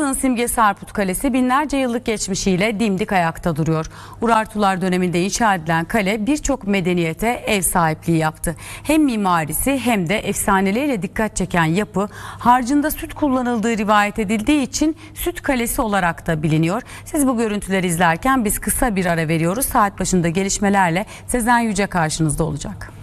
Elazığ'ın simgesi Harput Kalesi binlerce yıllık geçmişiyle dimdik ayakta duruyor. Urartular döneminde inşa edilen kale birçok medeniyete ev sahipliği yaptı. Hem mimarisi hem de efsaneleriyle dikkat çeken yapı harcında süt kullanıldığı rivayet edildiği için Süt Kalesi olarak da biliniyor. Siz bu görüntüleri izlerken biz kısa bir ara veriyoruz. Saat başında gelişmelerle Sezen Yüce karşınızda olacak.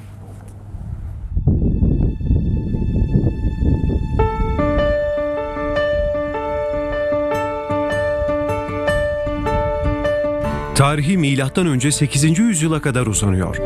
Tarihi milattan önce 8. yüzyıla kadar uzanıyor.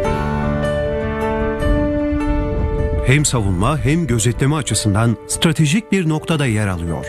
Hem savunma hem gözetleme açısından stratejik bir noktada yer alıyor.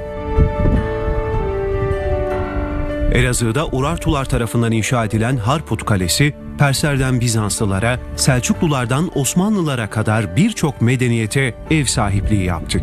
Elazığ'da Urartular tarafından inşa edilen Harput Kalesi, Perslerden Bizanslılara, Selçuklulardan Osmanlılara kadar birçok medeniyete ev sahipliği yaptı.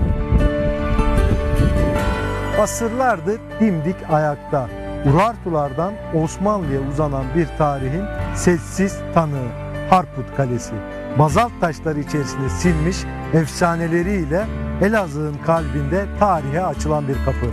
Asırlardır dimdik ayakta. Urartulardan Osmanlı'ya uzanan bir tarihin sessiz tanığı Harput Kalesi. Bazalt taşları içerisinde silmiş efsaneleriyle Elazığ'ın kalbinde tarihe açılan bir kapı.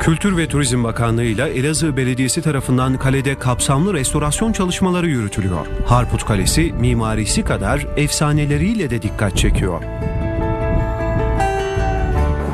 Kültür ve Turizm Bakanlığı ile Elazığ Belediyesi tarafından kalede kapsamlı restorasyon çalışmaları yürütülüyor. Harput Kalesi mimarisi kadar efsaneleriyle de dikkat çekiyor.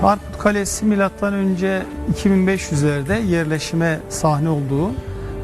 Harput Kalesi milattan önce 2500'lerde yerleşime sahne olduğu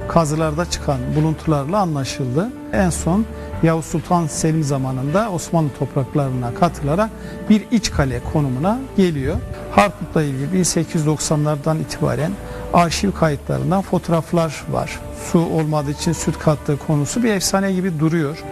kazılarda çıkan buluntularla anlaşıldı. En son Yavuz Sultan Selim zamanında Osmanlı topraklarına katılarak bir iç kale konumuna geliyor. Harput'la ilgili 1890'lardan itibaren arşiv kayıtlarından fotoğraflar var. Su olmadığı için süt kattığı konusu bir efsane gibi duruyor.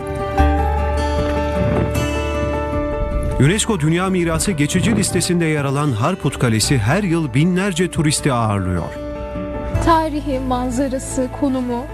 UNESCO Dünya Mirası geçici listesinde yer alan Harput Kalesi her yıl binlerce turisti ağırlıyor. tarihi, manzarası, konumu.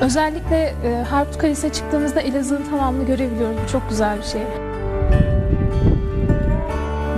Özellikle e, Harput Kalesi'ne çıktığımızda Elazığ'ın tamamını görebiliyoruz. Bu çok güzel bir şey.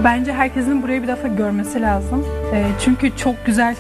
Bence herkesin burayı bir defa görmesi lazım. Ee, çünkü çok güzel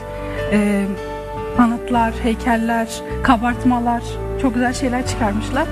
e, anıtlar, heykeller, kabartmalar, çok güzel şeyler çıkarmışlar.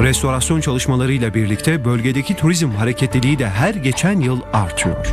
Restorasyon çalışmalarıyla birlikte bölgedeki turizm hareketliliği de her geçen yıl artıyor.